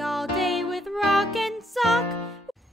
all day with Rock and Sock.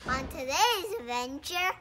On today's adventure,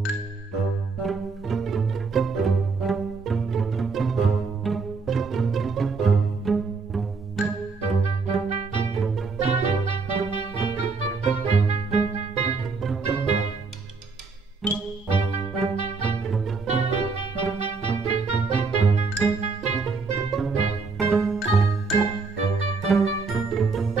Música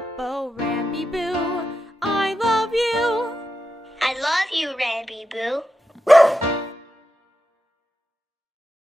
Boppo Rambee Boo. I love you. I love you, Rambee Boo.